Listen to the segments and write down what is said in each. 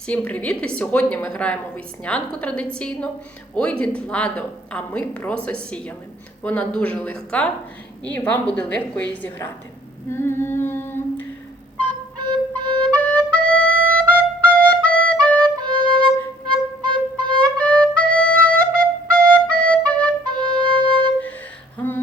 Всім привіт! І сьогодні ми граємо веснянку традиційно. Ой, дід Ладо, а ми просто сіяли. Вона дуже легка і вам буде легко її зіграти.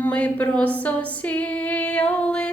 Ми просто сіяли,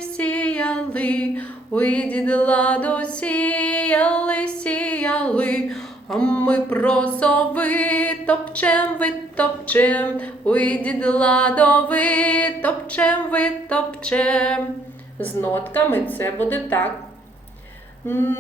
сіяли, ой, дід Ладо, сіяли, сіяли, а ми просто витопчем, витопчем, ой, дід Ладо, витопчем, витопчем. З нотками це буде так.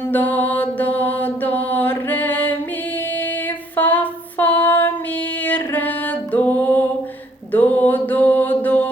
До, до, до, ре, мі, фа, фа, мі, ре, до. До, до, до,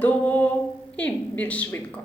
до. І більш швидко.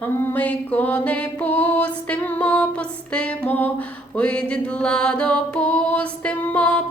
А ми коней пустимо, пустимо, ой, дід Ладо,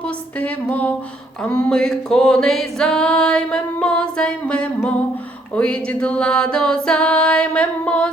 пустимо, а ми коней займемо, займемо, ой, дід Ладо, займемо,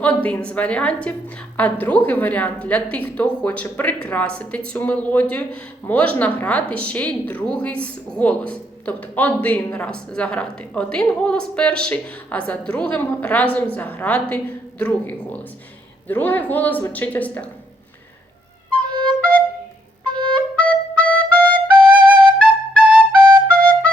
один з варіантів. А другий варіант для тих, хто хоче прикрасити цю мелодію, можна грати ще й другий голос. Тобто один раз заграти один голос перший, а за другим разом заграти другий голос. Другий голос звучить ось так.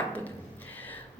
Так буде.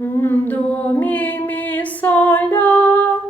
М, До мі мі соль ля.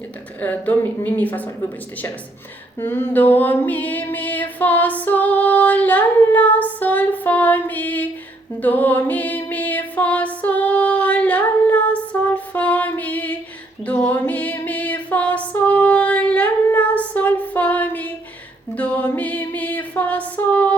Ні, так, е, до мі мі, мі фа соль, вибачте ще раз. М, До мі мі фа соль ля ля соль фа мі. До мі мі фа соль ля ля соль фа мі. До мі мі фа соль ля ля соль фа мі. До мі мі фа соль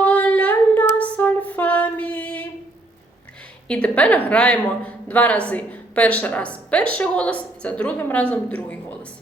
І тепер граємо два рази. Перший раз перший голос, за другим разом другий голос.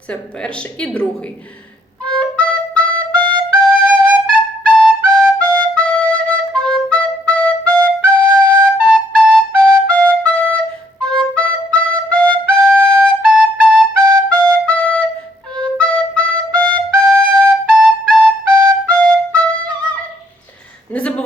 Це перший і другий.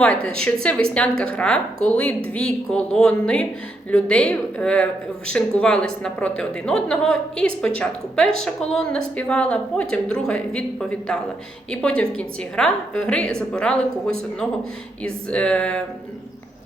Забувайте, що це веснянка гра, коли дві колони людей е, шинкувались напроти один одного, і спочатку перша колона співала, потім друга відповідала. І потім в кінці гра, гри забирали когось одного із е,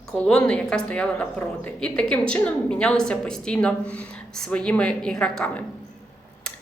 колони, яка стояла напроти. І таким чином мінялися постійно своїми ігроками.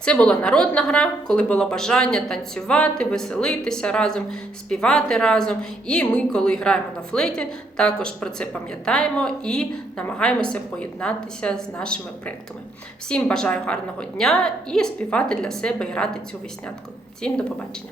Це була народна гра, коли було бажання танцювати, веселитися разом, співати разом. І ми, коли граємо на флейті, також про це пам'ятаємо і намагаємося поєднатися з нашими предками. Всім бажаю гарного дня і співати для себе і грати цю веснятку. Всім до побачення!